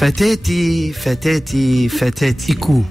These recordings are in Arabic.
فتاتي فتاتي فتاتي. إيكو.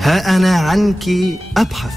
ها أنا عنك أبحث.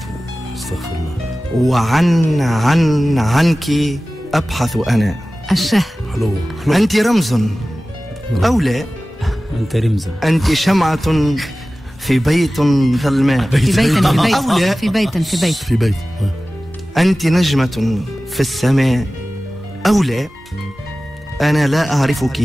أستغفر الله. وعن عن عنك أبحث أنا. الشه حلو حلو أنت رمز أو لا؟ أنت رمزة أنت شمعة في بيت ظلماء في بيت. في أو بيت. لا. في بيت في بيت. في بيت. أنت نجمة في السماء. أو لا؟ أنا لا أعرفك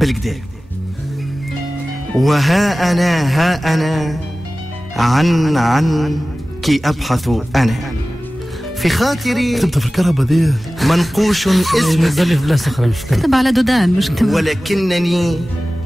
بالكدا وها أنا ها أنا. عن عنك أبحث أنا. في خاطري انت في الكهرباء دي. منقوش اسمك في مش كتب على دودان مش كتب. ولكنني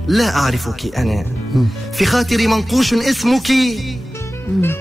لا أعرفك أنا. في خاطري منقوش اسمك.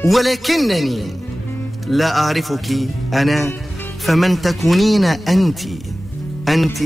ولكنني لا أعرفك أنا. فمن تكونين أنت؟ أنت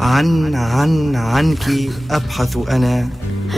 عن عن عنك أبحث أنا.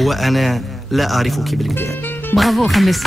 وأنا لا أعرفك بالكدا برافو خميس.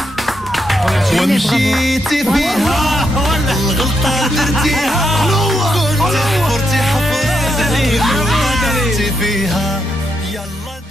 ومشيتي فيها الغلطة درتيها كنت حفرتي فيها. يلا